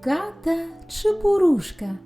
Ката Чепурушка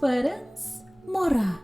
Ференц Мора.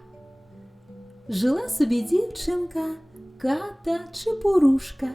Жила собі дівчинка Ката Чепурушка.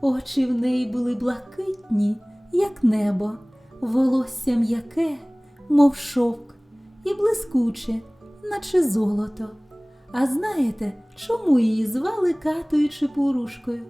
Очі в неї були блакитні, як небо, волосся м'яке, мов шовк, і блискуче, наче золото. А знаєте, чому її звали Катою Чепурушкою?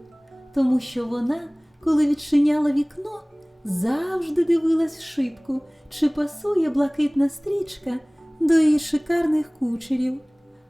Тому що вона, коли відчиняла вікно, завжди дивилась в шибку, чи пасує блакитна стрічка до її шикарних кучерів.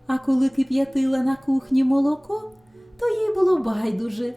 А коли кип'ятила на кухні молоко, то їй було байдуже,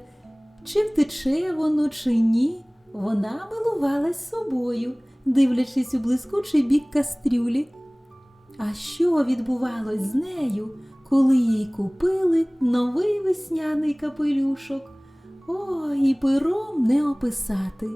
чи втече воно, чи ні. Вона милувалась собою, дивлячись у блискучий бік кастрюлі. А що відбувалось з нею, коли їй купили новий весняний капелюшок? Ой, і пером не описати.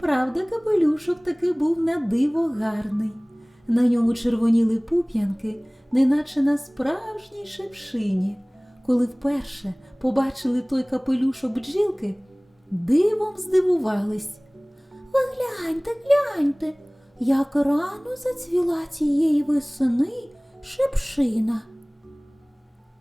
Правда, капелюшок таки був на диво гарний. На ньому червоніли пуп'янки, неначе на справжній шепшині. Коли вперше побачили той капелюшок бджілки, дивом здивувались. Ви гляньте, гляньте, як рано зацвіла цієї весени шепшина.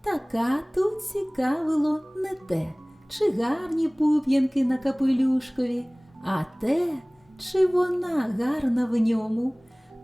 Та кату цікавило не те, чи гарні пуп'янки на капелюшкові, а те, чи вона гарна в ньому.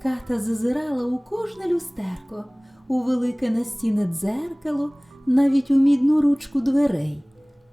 Ката зазирала у кожне люстерко, у велике настінне дзеркало, навіть у мідну ручку дверей,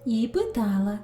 і питала.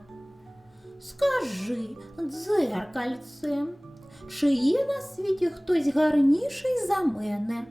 Скажи, дзеркальце, чи є на світі хтось гарніший за мене?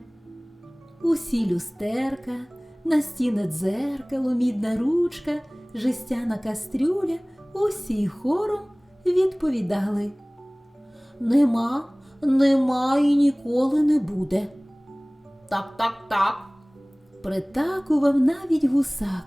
Усі люстерка, настінне дзеркало, мідна ручка, жестяна кастрюля, усі хором відповідали. Нема, нема і ніколи не буде. Так, так, так. Притакував навіть гусак.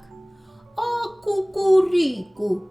А кукуріку.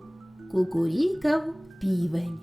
Кукурікав півень.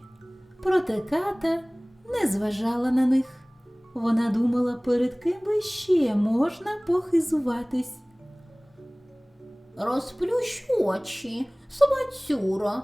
Проте ката не зважала на них. Вона думала, перед ким би ще можна похизуватись. Розплющ очі, собацюро.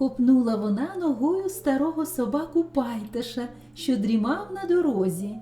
Копнула вона ногою старого собаку Пайтеша, що дрімав на дорозі.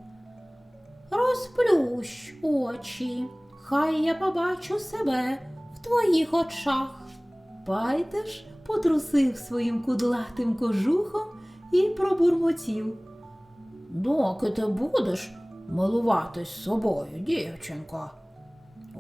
Розплющ очі, хай я побачу себе в твоїх очах. Пайтеш потрусив своїм кудлатим кожухом і пробурмотів. Доки ти будеш милуватись собою, дівчинко?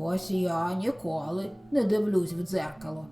Ось я ніколи не дивлюсь в дзеркало,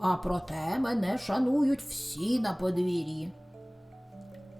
а проте мене шанують всі на подвір'ї.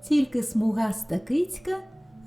Тільки смугаста кицька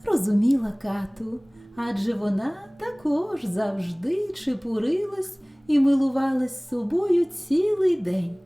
розуміла кату, адже вона також завжди чепурилась і милувалась собою цілий день.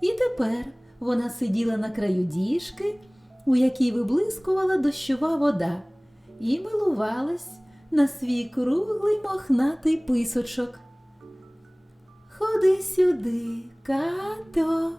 І тепер вона сиділа на краю діжки, у якій виблискувала дощова вода, і милувалась на свій круглий мохнатий писочок. Ходи сюди, като,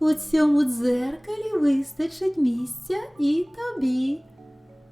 у цьому дзеркалі вистачить місця і тобі,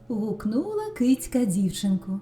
гукнула кицька дівчинку.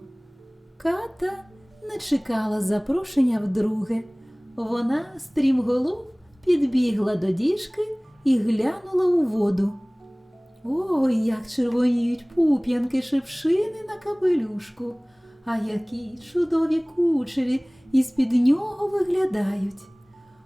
Ката не чекала запрошення вдруге. Вона стрімголов підбігла до діжки і глянула у воду. Ой, як червоніють пуп'янки шипшини на капелюшку, а які чудові кучері із-під нього виглядають.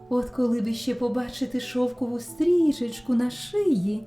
От коли би ще побачити шовкову стрічечку на шиї.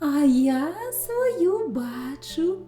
А я свою бачу,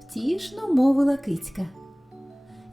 втішно мовила кицька.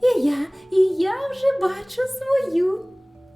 І я, і я вже бачу свою.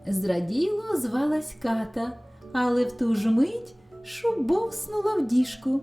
Зраділо звалась ката, але в ту ж мить шубовснула в діжку.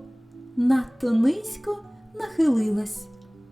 Надто низько нахилилась.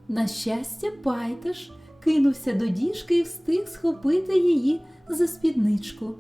На щастя, Пайташ кинувся до діжки і встиг схопити її за спідничку.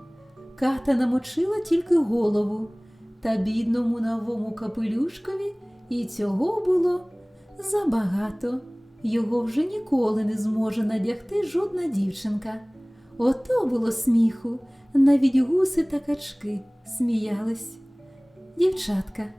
Ката намочила тільки голову, та бідному новому капелюшкові і цього було забагато. Його вже ніколи не зможе надягти жодна дівчинка. Ото було сміху, навіть гуси та качки сміялись. Дівчатка,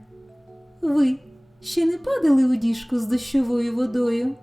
ви ще не падали у діжку з дощовою водою?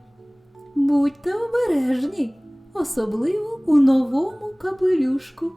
Будьте обережні, особливо у новому капелюшку.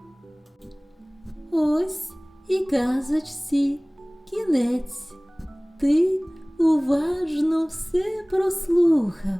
Ось і казочці кінець. Ти уважно все прослухав.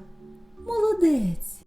Молодець.